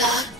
Lisa.